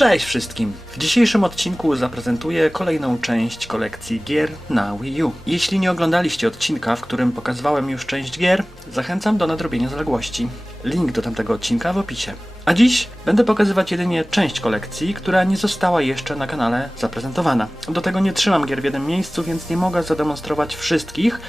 Cześć wszystkim! W dzisiejszym odcinku zaprezentuję kolejną część kolekcji gier na Wii U. Jeśli nie oglądaliście odcinka, w którym pokazywałem już część gier, zachęcam do nadrobienia zaległości. Link do tamtego odcinka w opisie. A dziś będę pokazywać jedynie część kolekcji, która nie została jeszcze na kanale zaprezentowana. Do tego nie trzymam gier w jednym miejscu, więc nie mogę zademonstrować wszystkich,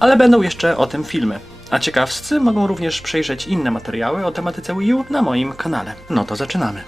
ale będą jeszcze o tym filmy. A ciekawscy mogą również przejrzeć inne materiały o tematyce Wii U na moim kanale. No to zaczynamy.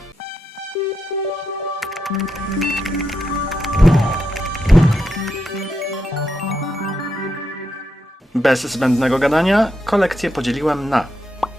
Bez zbędnego gadania kolekcję podzieliłem na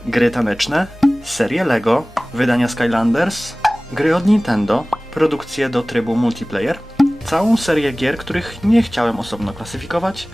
gry taneczne, serie LEGO, wydania Skylanders, gry od Nintendo, produkcje do trybu multiplayer, całą serię gier, których nie chciałem osobno klasyfikować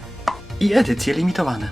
i edycje limitowane.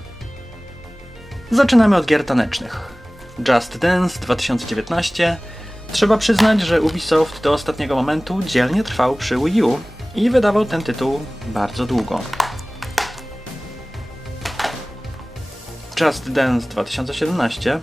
Zaczynamy od gier tanecznych. Just Dance 2019. Trzeba przyznać, że Ubisoft do ostatniego momentu dzielnie trwał przy Wii U i wydawał ten tytuł bardzo długo. Just Dance 2017.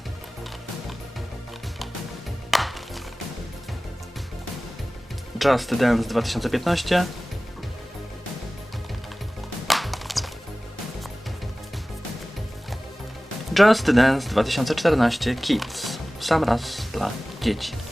Just Dance 2015. Just Dance 2014 Kids. Sam raz dla dzieci.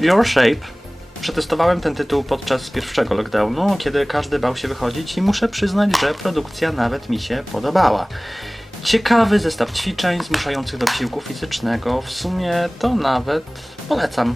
Your Shape. Przetestowałem ten tytuł podczas pierwszego lockdownu, kiedy każdy bał się wychodzić i muszę przyznać, że produkcja nawet mi się podobała. Ciekawy zestaw ćwiczeń zmuszających do wysiłku fizycznego. W sumie to nawet polecam.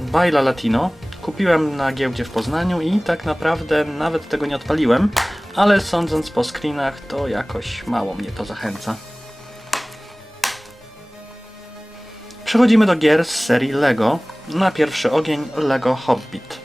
Baila Latino kupiłem na giełdzie w Poznaniu i tak naprawdę nawet tego nie odpaliłem, ale sądząc po screenach to jakoś mało mnie to zachęca. Przechodzimy do gier z serii LEGO. Na pierwszy ogień LEGO Hobbit.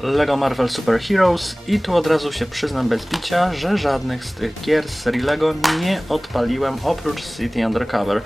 LEGO Marvel Super Heroes i tu od razu się przyznam bez bicia, że żadnych z tych gier z serii LEGO nie odpaliłem oprócz City Undercover,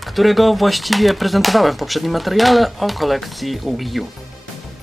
którego właściwie prezentowałem w poprzednim materiale o kolekcji Wii U.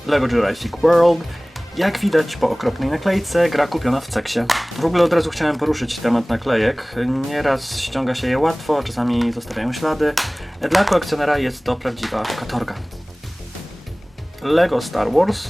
LEGO Jurassic World. Jak widać po okropnej naklejce, gra kupiona w ceksie. W ogóle od razu chciałem poruszyć temat naklejek. Nieraz ściąga się je łatwo, czasami zostawiają ślady. Dla kolekcjonera jest to prawdziwa katorga. LEGO Star Wars.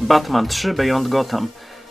Batman 3 Beyond Gotham.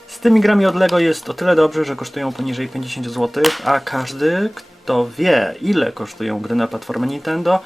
Z tymi grami od LEGO jest o tyle dobrze, że kosztują poniżej 50 zł, a każdy, kto wie ile kosztują gry na platformę Nintendo,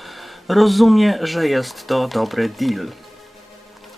rozumie, że jest to dobry deal.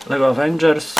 LEGO Avengers.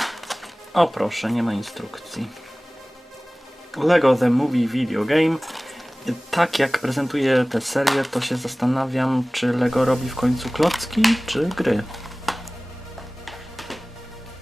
O proszę, nie ma instrukcji. LEGO The Movie Video Game. Tak jak prezentuję tę serię, to się zastanawiam, czy LEGO robi w końcu klocki, czy gry.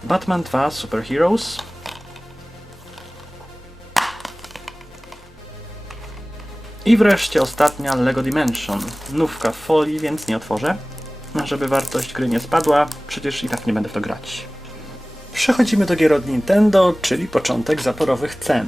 Batman 2 Super Heroes. I wreszcie ostatnia LEGO Dimension. Nówka w folii, więc nie otworzę. Żeby wartość gry nie spadła, przecież i tak nie będę w to grać. Przechodzimy do gier od Nintendo, czyli początek zaporowych cen.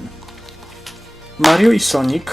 Mario i Sonic,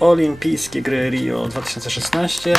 olimpijskie gry Rio 2016.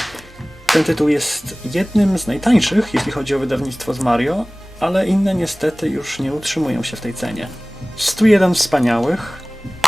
Ten tytuł jest jednym z najtańszych, jeśli chodzi o wydawnictwo z Mario, ale inne niestety już nie utrzymują się w tej cenie. 101 wspaniałych.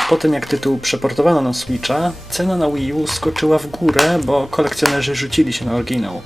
Po tym jak tytuł przeportowano na Switcha, cena na Wii U skoczyła w górę, bo kolekcjonerzy rzucili się na oryginał.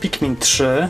Pikmin 3.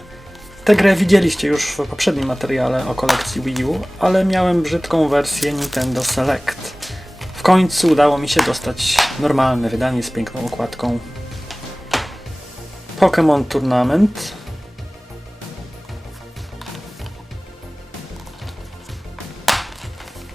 Tę grę widzieliście już w poprzednim materiale o kolekcji Wii U, ale miałem brzydką wersję Nintendo Select. W końcu udało mi się dostać normalne wydanie z piękną okładką. Pokémon Tournament.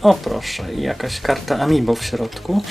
O proszę, i jakaś karta Amiibo w środku.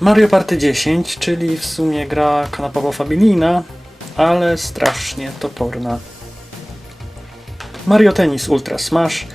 Mario Party 10, czyli w sumie gra kanapowo-familijna, ale strasznie toporna. Mario Tennis Ultra Smash,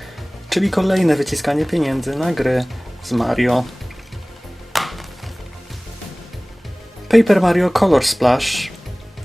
czyli kolejne wyciskanie pieniędzy na gry z Mario. Paper Mario Color Splash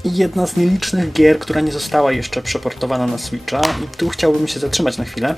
jedna z nielicznych gier, która nie została jeszcze przeportowana na Switcha i tu chciałbym się zatrzymać na chwilę.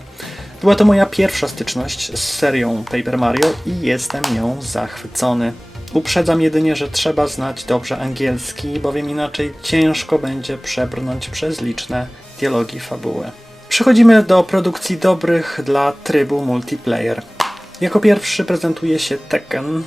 Była to moja pierwsza styczność z serią Paper Mario i jestem nią zachwycony. Uprzedzam jedynie, że trzeba znać dobrze angielski, bowiem inaczej ciężko będzie przebrnąć przez liczne dialogi fabuły. Przechodzimy do produkcji dobrych dla trybu multiplayer. Jako pierwszy prezentuje się Tekken.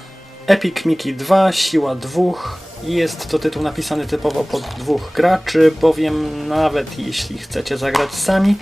Epic Mickey 2, siła dwóch. Jest to tytuł napisany typowo pod dwóch graczy, bowiem nawet jeśli chcecie zagrać sami,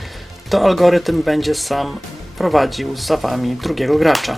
to algorytm będzie sam prowadził za wami drugiego gracza.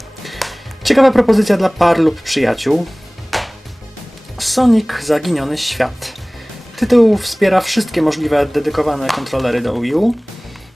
Ciekawa propozycja dla par lub przyjaciół. Sonic Zaginiony Świat. Tytuł wspiera wszystkie możliwe dedykowane kontrolery do Wii U.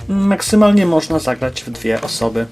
Maksymalnie można zagrać w dwie osoby.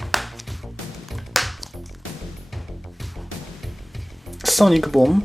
Sonic Boom.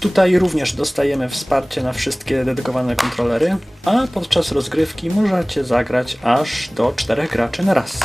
Tutaj również dostajemy wsparcie na wszystkie dedykowane kontrolery, a podczas rozgrywki możecie zagrać aż do czterech graczy na raz.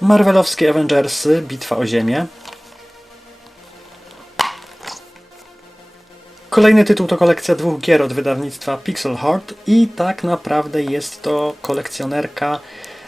Marvelowskie Avengersy Bitwa o Ziemię. Kolejny tytuł to kolekcja dwóch gier od wydawnictwa Pixel Heart i tak naprawdę jest to kolekcjonerka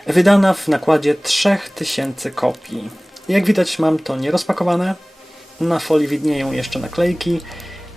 wydana w nakładzie 3000 kopii. Jak widać mam to nierozpakowane, na folii widnieją jeszcze naklejki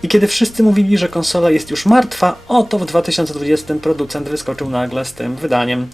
i kiedy wszyscy mówili, że konsola jest już martwa, oto w 2020 producent wyskoczył nagle z tym wydaniem.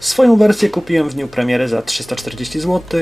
Swoją wersję kupiłem w dniu premiery za 340 zł,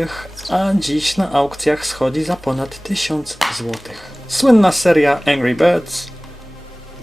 a dziś na aukcjach schodzi za ponad 1000 zł. Słynna seria Angry Birds,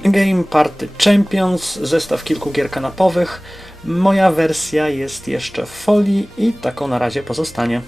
Game Party Champions, zestaw kilku gier kanapowych. Moja wersja jest jeszcze w folii i taką na razie pozostanie.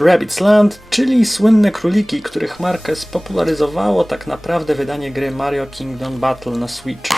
Rabbit's Land, czyli słynne króliki, których markę spopularyzowało tak naprawdę wydanie gry Mario Kingdom Battle na Switchu.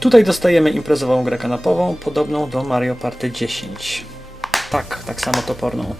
Tutaj dostajemy imprezową grę kanapową, podobną do Mario Party 10. Tak, tak samo toporną.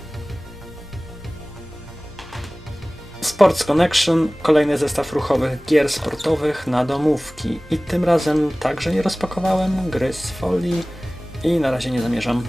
Sports Connection, kolejny zestaw ruchowych gier sportowych na domówki. I tym razem także nie rozpakowałem gry z folii i na razie nie zamierzam.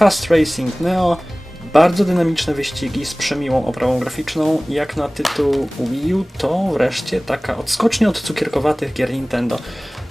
Fast Racing Neo, bardzo dynamiczne wyścigi z przemiłą oprawą graficzną. Jak na tytuł Wii U, to wreszcie taka odskocznia od cukierkowatych gier Nintendo.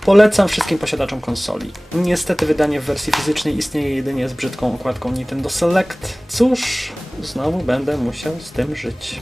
Polecam wszystkim posiadaczom konsoli. Niestety wydanie w wersji fizycznej istnieje jedynie z brzydką okładką Nintendo Select. Cóż, znowu będę musiał z tym żyć.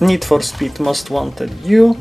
Need for Speed Most Wanted You.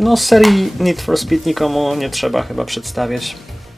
No, serii Need for Speed nikomu nie trzeba chyba przedstawiać.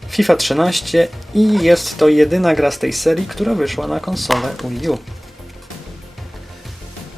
FIFA 13 i jest to jedyna gra z tej serii, która wyszła na konsolę Wii U.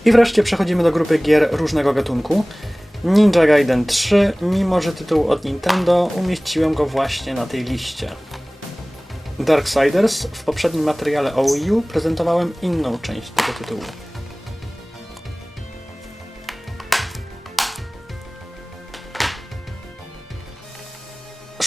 I wreszcie przechodzimy do grupy gier różnego gatunku. Ninja Gaiden 3, mimo że tytuł od Nintendo, umieściłem go właśnie na tej liście. Darksiders, w poprzednim materiale o Wii U prezentowałem inną część tego tytułu.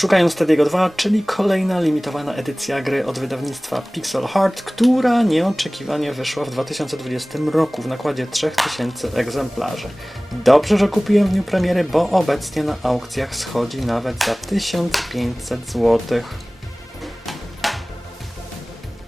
Szukając Tediego 2, czyli kolejna limitowana edycja gry od wydawnictwa Pixel Heart, która nieoczekiwanie wyszła w 2020 roku w nakładzie 3000 egzemplarzy. Dobrze, że kupiłem w dniu premiery, bo obecnie na aukcjach schodzi nawet za 1500 zł.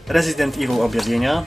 Resident Evil objawienia.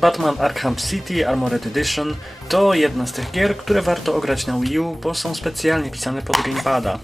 Batman Arkham City Armored Edition to jedna z tych gier, które warto ograć na Wii U, bo są specjalnie pisane pod gamepada.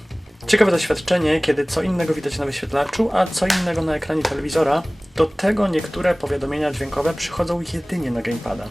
Ciekawe doświadczenie, kiedy co innego widać na wyświetlaczu, a co innego na ekranie telewizora, do tego niektóre powiadomienia dźwiękowe przychodzą jedynie na gamepada.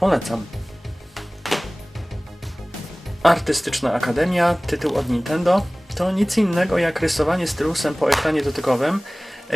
Polecam. Artystyczna Akademia, tytuł od Nintendo, to nic innego jak rysowanie stylusem po ekranie dotykowym.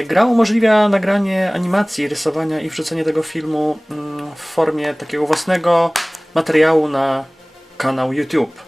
Gra umożliwia nagranie animacji, rysowania i wrzucenie tego filmu mm, w formie takiego własnego materiału na kanał YouTube.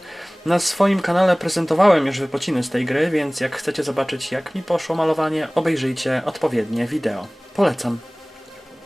Na swoim kanale prezentowałem już wypociny z tej gry, więc jak chcecie zobaczyć jak mi poszło malowanie, obejrzyjcie odpowiednie wideo. Polecam.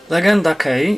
Legenda K, e,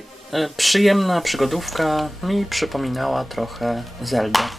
przyjemna przygodówka, mi przypominała trochę Zelda.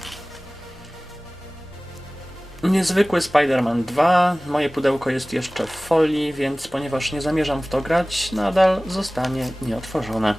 Niezwykły Spider-Man 2. Moje pudełko jest jeszcze w folii, więc ponieważ nie zamierzam w to grać, nadal zostanie nieotworzone.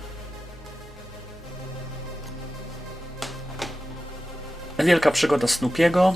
Wielka przygoda Snoopiego.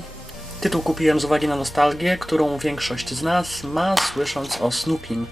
Tytuł kupiłem z uwagi na nostalgię, którą większość z nas ma słysząc o Snoopim.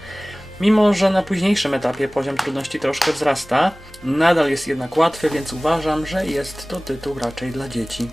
Mimo, że na późniejszym etapie poziom trudności troszkę wzrasta, nadal jest jednak łatwy, więc uważam, że jest to tytuł raczej dla dzieci.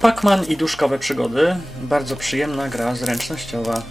Pac-Man i duszkowe przygody. Bardzo przyjemna gra zręcznościowa.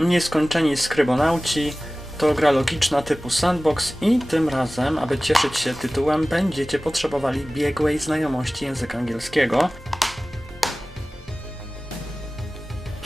Nieskończeni Skrybonauci to gra logiczna typu sandbox i tym razem, aby cieszyć się tytułem, będziecie potrzebowali biegłej znajomości języka angielskiego.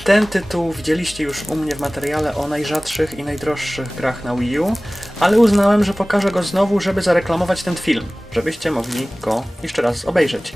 Ten tytuł widzieliście już u mnie w materiale o najrzadszych i najdroższych grach na Wii U, ale uznałem, że pokażę go znowu, żeby zareklamować ten film, żebyście mogli go jeszcze raz obejrzeć.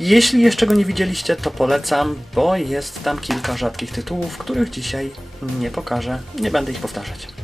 Jeśli jeszcze go nie widzieliście, to polecam, bo jest tam kilka rzadkich tytułów, których dzisiaj nie pokażę, nie będę ich powtarzać.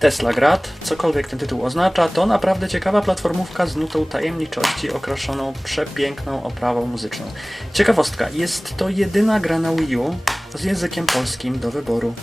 Tesla Grad, cokolwiek ten tytuł oznacza, to naprawdę ciekawa platformówka z nutą tajemniczości okraszoną przepiękną oprawą muzyczną. Ciekawostka, jest to jedyna gra na Wii U z językiem polskim do wyboru.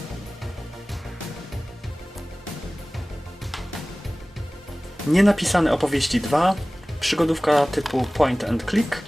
Nienapisane opowieści 2, przygodówka typu point and click.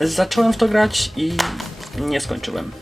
Zacząłem w to grać i nie skończyłem.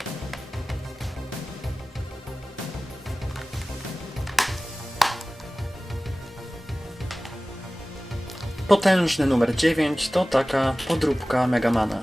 Potężny numer 9 to taka podróbka Megamana.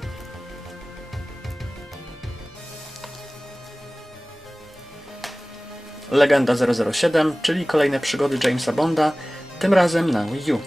Legenda 007, czyli kolejne przygody Jamesa Bonda, tym razem na Wii U.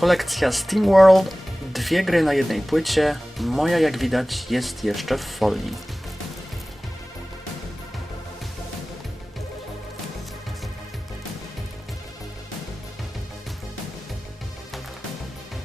Kolekcja SteamWorld, dwie gry na jednej płycie, moja jak widać jest jeszcze w folii.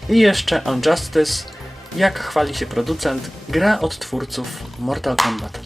I jeszcze Unjustice, jak chwali się producent, gra od twórców Mortal Kombat.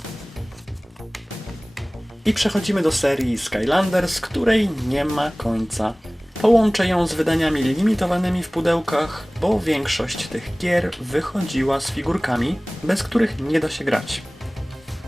I przechodzimy do serii Skylanders, której nie ma końca. Połączę ją z wydaniami limitowanymi w pudełkach, bo większość tych gier wychodziła z figurkami, bez których nie da się grać.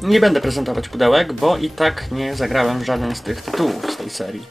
Nie będę prezentować pudełek, bo i tak nie zagrałem w żaden z tych tytułów z tej serii.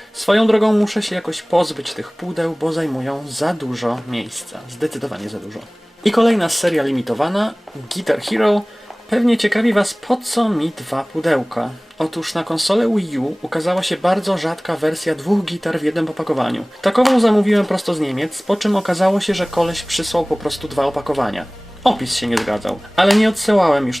Swoją drogą muszę się jakoś pozbyć tych pudeł, bo zajmują za dużo miejsca. Zdecydowanie za dużo. I kolejna seria limitowana, Guitar Hero. Pewnie ciekawi Was, po co mi dwa pudełka. Otóż na konsolę Wii U ukazała się bardzo rzadka wersja dwóch gitar w jednym opakowaniu. Takową zamówiłem prosto z Niemiec, po czym okazało się, że koleś przysłał po prostu dwa opakowania. Opis się nie zgadzał, ale nie odsyłałem już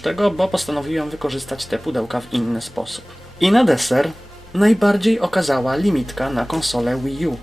tego, bo postanowiłem wykorzystać te pudełka w inny sposób. I na deser najbardziej okazała limitka na konsolę Wii U.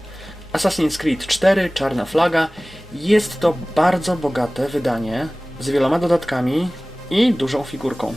Assassin's Creed 4 Czarna Flaga jest to bardzo bogate wydanie z wieloma dodatkami i dużą figurką.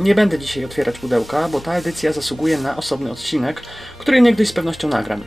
Nie będę dzisiaj otwierać pudełka, bo ta edycja zasługuje na osobny odcinek, który niegdyś z pewnością nagram.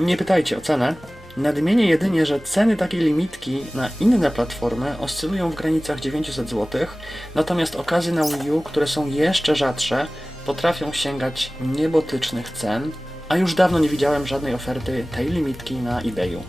Nie pytajcie o cenę. Nadmienię jedynie, że ceny takiej limitki na inne platformy oscylują w granicach 900 zł, natomiast okazy na Wii U, które są jeszcze rzadsze, potrafią sięgać niebotycznych cen, a już dawno nie widziałem żadnej oferty tej limitki na eBayu.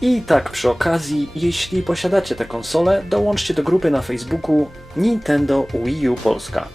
I tak przy okazji, jeśli posiadacie tę konsolę, dołączcie do grupy na Facebooku Nintendo Wii U Polska.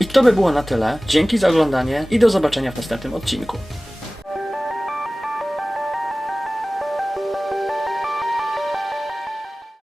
I to by było na tyle. Dzięki za oglądanie i do zobaczenia w następnym odcinku.